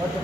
ਹਾਂ ਸਰ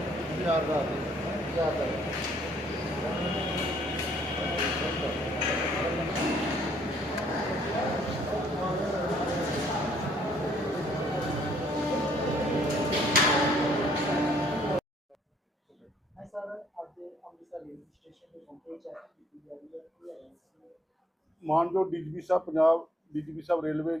ਮਾਨਯੋਗ DGP sahib Punjab DGP sahib railway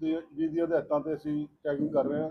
ਦੇ ਜੀ ਦੀਆਂ ਹਦਾਇਤਾਂ ਤੇ ਅਸੀਂ ਚੈਕਿੰਗ ਕਰ ਰਹੇ ਹਾਂ।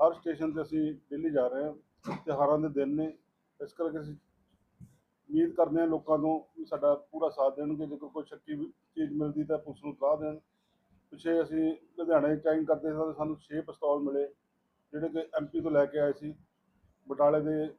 ਹਰ ਸਟੇਸ਼ਨ ਤੇ ਅਸੀਂ ਡੇਲੀ ਜਾ ਰਹੇ ਹਾਂ। ਤਿਉਹਾਰਾਂ ਦੇ ਦਿਨ ਨੇ। ਇਸ ਕਰਕੇ ਅਸੀਂ ਉਮੀਦ ਕਰਦੇ ਹਾਂ ਲੋਕਾਂ ਤੋਂ ਵੀ ਸਾਡਾ ਪੂਰਾ ਸਾਥ ਦੇਣਗੇ। ਜੇਕਰ ਕੋਈ ਸ਼ੱਕੀ ਚੀਜ਼ ਮਿਲਦੀ ਤਾਂ ਪੁਲਿਸ ਨੂੰ ਇਤਲਾਹ ਦੇਣ। ਪਿੱਛੇ ਅਸੀਂ ਲੁਧਿਆਣੇ ਚੈਕਿੰਗ ਕਰਦੇ ਸਾਂ ਤਾਂ ਸਾਨੂੰ 6 ਪਿਸਤੌਲ ਮਿਲੇ, ਜਿਹੜੇ ਕਿ ਐਮਪੀ ਤੋਂ ਲੈ ਕੇ ਆਏ ਸੀ। ਬਟਾਲੇ ਦੇ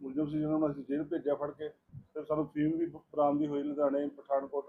ਮੁਲਜ਼ਮ ਸੀ ਜਿਹਨਾਂ ਨੂੰ ਅਸੀਂ ਜੇਲ੍ਹ ਭੇਜਿਆ ਫੜ ਕੇ। ਫਿਰ ਸਾਨੂੰ ਫੀਮ ਵੀ ਬਰਾਮਦੀ ਹੋਈ ਲੁਧਿਆਣੇ, ਪਠਾਨਕੋਟ।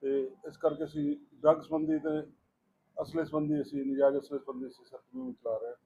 ਤੇ ਇਸ ਕਰਕੇ ਅਸੀਂ ਡਰੱਗ ਸੰਬੰਧੀ ਤੇ ਅਸਲੇ ਸੰਬੰਧੀ ਅਸੀਂ ਨਜਾਇਜ਼ ਅਸਲੇ ਸੰਬੰਧੀ ਅਸੀਂ ਸਖਤ ਮੁਹਿੰਮ ਚਲਾ ਰਹੇ ਹਾਂ।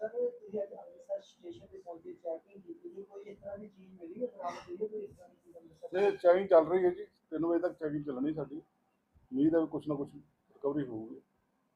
ਸਰ ਤੁਸੀਂ ਅੱਜ ਅੰਮ੍ਰਿਤਸਰ ਸਟੇਸ਼ਨ ਤੇ ਪਹੁੰਚੇ ਚੈਕਿੰਗ ਕੀਤੀ ਜੀ ਕੋਈ ਇਸ ਤਰ੍ਹਾਂ ਦੀ ਚੀਜ਼ ਮਿਲੀ ਹੈ ਬਰਾਮਦ ਹੋਈ ਹੈ ਕੋਈ ਇਸ ਤਰ੍ਹਾਂ ਦੀ ਚੀਜ਼ ਅੰਮ੍ਰਿਤਸਰ ਤੇ ਚੈਕਿੰਗ ਚੱਲ ਰਹੀ ਹੈ ਜੀ 3 ਵਜੇ ਤੱਕ ਚੈਕਿੰਗ ਚੱਲਣੀ ਸਾਡੀ। ਉਮੀਦ ਹੈ ਵੀ ਕੁਛ ਨਾ ਕੁਛ ਰਿਕਵਰੀ ਹੋਊਗੀ।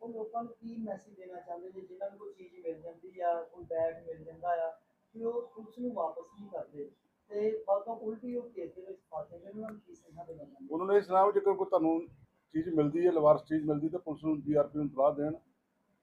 ਉਹ ਲੋਕਾਂ ਨੂੰ ਕੀ ਮੈਸੇਜ ਦੇਣਾ ਚਾਹੁੰਦੇ ਜੀ ਜਿਨ੍ਹਾਂ ਨੂੰ ਕੋਈ ਚੀਜ਼ ਮਿਲ ਜਾਂਦੀ ਆ ਕੋਈ ਬੈਗ ਮਿਲ ਜਾਂਦਾ ਆ ਕਿ ਉਹ ਪੁਲਿਸ ਨੂੰ ਵਾਪਸ ਨਹੀਂ ਕਰਦੇ? ਤੇ ਬਾਅਦੋਂ ਉਲਟੀ ਉਹ ਕੇਸ ਦੇ ਵਿੱਚ ਫਸਦੇ ਨੇ ਉਹਨਾਂ ਨੂੰ ਕੀ ਸੁਝਾਅ ਦੇਣਾ ਉਹਨਾਂ ਨੇ ਸੁਣਾਇਆ ਵੀ ਜੇਕਰ ਕੋਈ ਤੁਹਾਨੂੰ ਚੀਜ਼ ਮਿਲਦੀ ਹੈ ਲਵਾਰਸ ਚੀਜ਼ ਮਿਲਦੀ ਤਾਂ ਪੁਲਿਸ ਨੂੰ ਡੀਆਰਪੀ ਨੂੰ ਇਤਲਾਹ ਦੇਣ।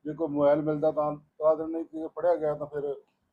ਜੇ ਕੋਈ ਮੋਬਾਈਲ ਮਿਲਦਾ ਤਾਂ ਇਤਲਾਹ ਦੇਣ ਨਹੀਂ ਜੇ ਫੜਿਆ ਗਿਆ ਤਾਂ ਫਿਰ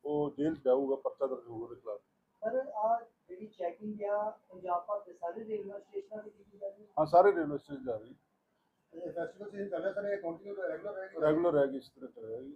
ਉਹ ਜੇਲ੍ਹ ਜਾਊਗਾ ਪਰਚਾ ਦਰਜ ਹੋਊਗਾ ਉਹਦੇ ਖਿਲਾਫ। ਸਰ ਆ ਜਿਹੜੀ ਚੈਕਿੰਗ ਆ ਪੰਜਾਬ ਭਰ ਦੇ ਸਾਰੇ ਰੇਲਵੇ ਸਟੇਸ਼ਨਾਂ ਤੇ ਕੀਤੀ ਜਾਂਦੀ ਹੈ? ਹਾਂ ਸਾਰੇ ਰੇਲਵੇ ਸਟੇਸ਼ਨ ਜਾ ਰਹੀ ਫੈਸਟੀਵਲ ਸੀਜ਼ਨ ਚੱਲ ਰਿਹਾ ਸਰ ਇਹ ਕੰਟੀਨਿਊ ਰੈਗੂਲਰ ਰਹੇਗਾ? ਰੈਗੂਲਰ ਹੈ ਇਸ ਤਰ੍ਹਾਂ ਰਹੀ ਹੈ